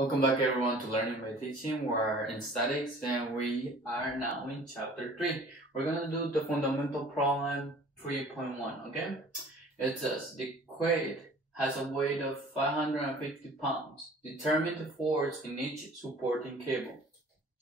Welcome back everyone to Learning by Teaching. We're in statics and we are now in chapter 3. We're gonna do the fundamental problem 3.1, okay? It says the crate has a weight of 550 pounds. Determine the force in each supporting cable.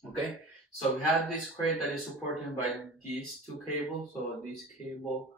Okay? So we have this crate that is supported by these two cables. So this cable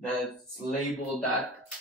that's labeled that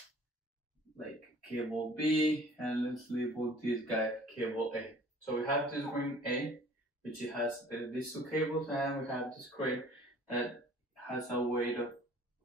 like cable B and let's label this guy cable A. So we have this ring A which has these two cables and we have this crate that has a weight of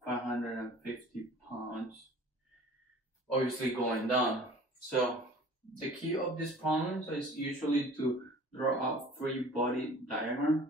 550 pounds obviously going down. So the key of this problem is usually to draw a free body diagram.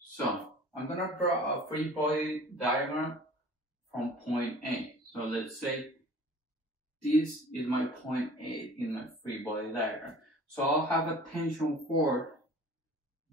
So I'm gonna draw a free body diagram from point A. So let's say this is my point A in my free body diagram. So I'll have a tension force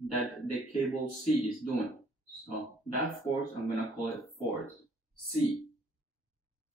that the cable C is doing. So that force, I'm gonna call it force C.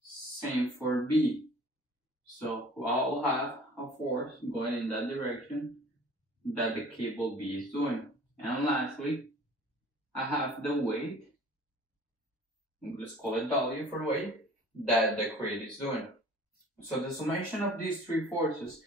Same for B. So I'll have a force going in that direction that the cable B is doing. And lastly, I have the weight, let's call it W for weight, that the crate is doing. So the summation of these three forces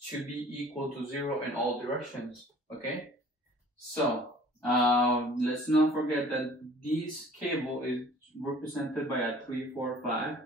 should be equal to zero in all directions, okay? So, um, let's not forget that this cable is represented by a 3, 4, 5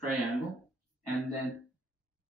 triangle, and then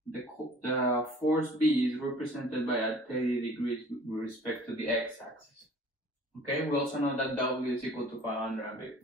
the, the force B is represented by a 30 degrees with respect to the x-axis. Okay, we also know that W is equal to 550.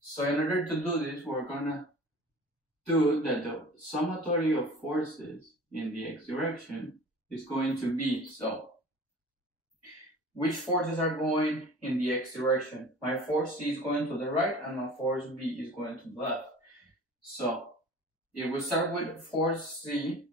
So in order to do this, we're gonna do that the summatory of forces in the x direction is going to be so. Which forces are going in the x direction? My force C is going to the right and my force B is going to the left. So if we start with force C,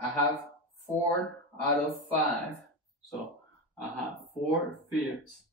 I have 4 out of 5. So I have 4 fifths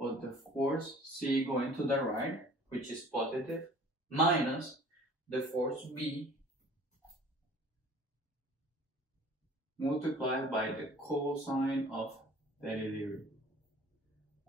of the force C going to the right, which is positive, minus the force B multiplied by the cosine of 30 degree.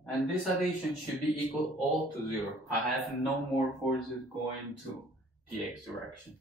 And this addition should be equal all to zero. I have no more forces going to the x direction.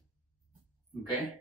Okay?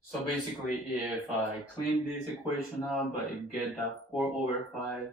So basically, if I clean this equation out, I get that 4 over 5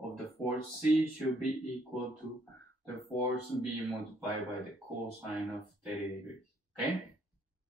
of the force C should be equal to the force B multiplied by the cosine of 30 degrees. Okay?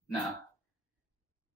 Now,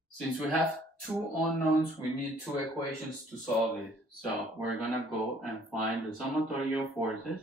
since we have two unknowns, we need two equations to solve it. So we're gonna go and find the summatory of forces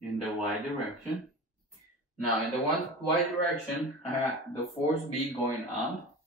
in the y direction. Now in the one y direction, have the force B going up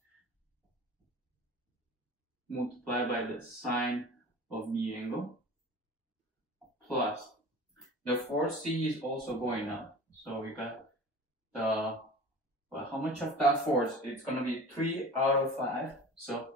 multiplied by the sine of the angle plus the force C is also going up. So we got the well, how much of that force? It's gonna be 3 out of 5. So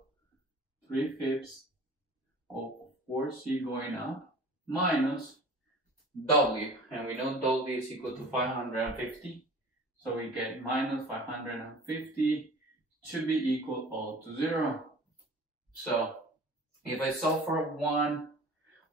3 fifths of force C going up minus W. And we know W is equal to 550. So we get minus 550 to be equal all to 0. So if I solve for one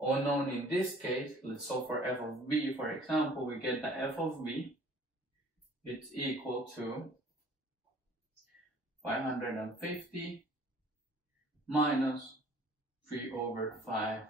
unknown in this case, let's solve for f of b for example, we get the f of b it's equal to 550 minus 3 over 5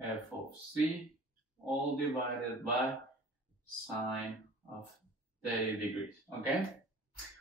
f of c all divided by sine of 30 degrees okay?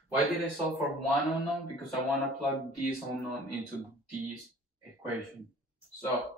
Why did I solve for one unknown? Because I want to plug this unknown into this equation. So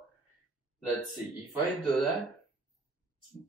let's see if I do that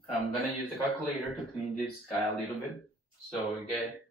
I'm gonna use the calculator to clean this guy a little bit so we get,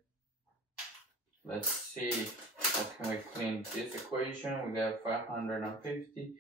let's see, how can we clean this equation? We got 550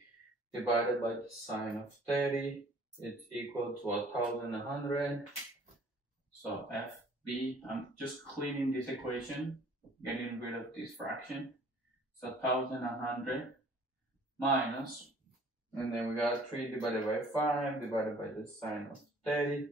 divided by the sine of 30. It's equal to 1100. So FB, I'm just cleaning this equation, getting rid of this fraction. So 1100 minus, and then we got 3 divided by 5 divided by the sine of 30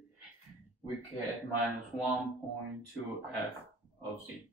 we get minus 1.2 f of c.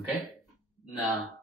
Okay? Now,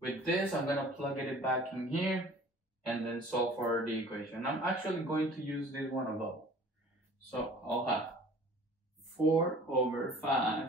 with this, I'm gonna plug it back in here and then solve for the equation. I'm actually going to use this one above. So I'll have 4 over 5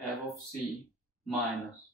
f of c minus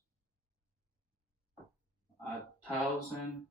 a thousand.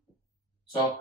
So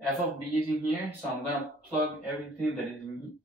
f of b is in here, so I'm gonna plug everything that is in,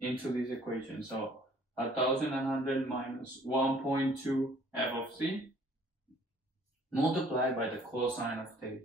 into this equation. So a thousand and hundred minus 1.2 f of c multiplied by the cosine of theta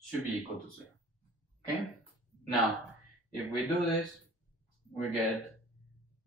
should be equal to zero. Okay. Now, if we do this, we get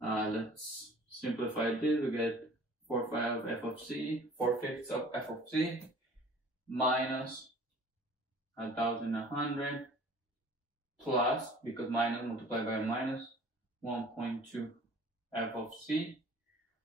uh, let's simplify this. We get 4 5 of f of c, 4 fifths of f of c, minus 1100 plus, because minus multiplied by minus, 1.2 f of c.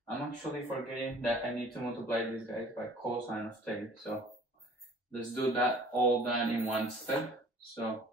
I'm actually forgetting that I need to multiply these guys by cosine of theta. So let's do that all done in one step. So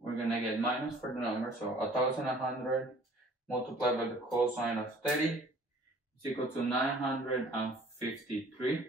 we're gonna get minus for the number. So 1100 multiplied by the cosine of 30 is equal to 953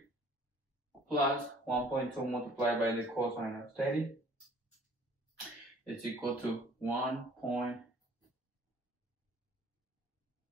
plus 1.2 multiplied by the cosine of 30 is equal to 1. Point,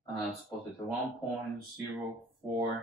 uh, suppose it's 1.04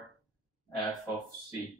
f of c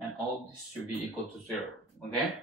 and all this should be equal to 0 okay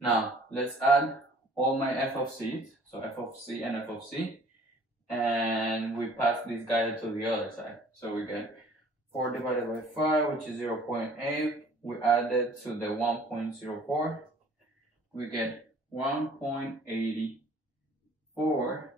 now let's add all my f of c so f of c and f of c and we pass this guy to the other side. So we get 4 divided by 5, which is 0 0.8. We add it to the 1.04. We get 1.84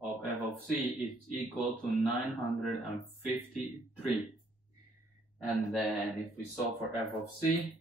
of f of c is equal to 953. And then if we solve for f of c,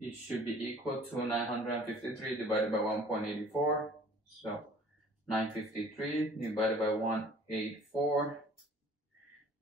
it should be equal to 953 divided by 1.84. So 953 divided by 184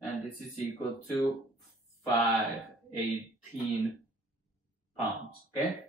and this is equal to 518 pounds okay?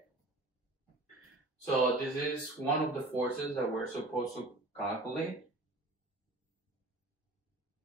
So this is one of the forces that we're supposed to calculate.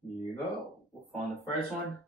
Here you go. We found the first one.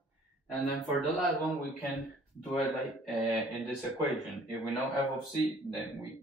And then for the last one we can do it like uh, in this equation. If we know f of c then we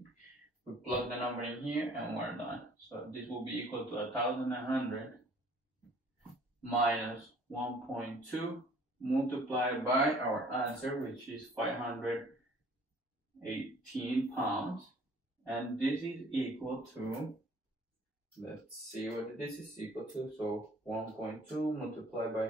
we plug the number in here and we're done. So this will be equal to 1100 minus 1.2 multiplied by our answer which is 518 pounds and this is equal to let's see what this is equal to so 1.2 multiplied by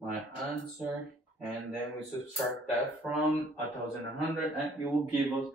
my answer and then we subtract that from 1100 and it will give us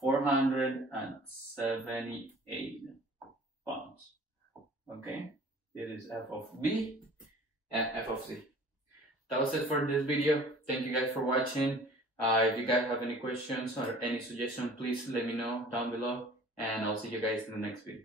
478 pounds. Okay, this is f of b and f of c. That was it for this video. Thank you guys for watching. Uh, if you guys have any questions or any suggestion, please let me know down below and I'll see you guys in the next video.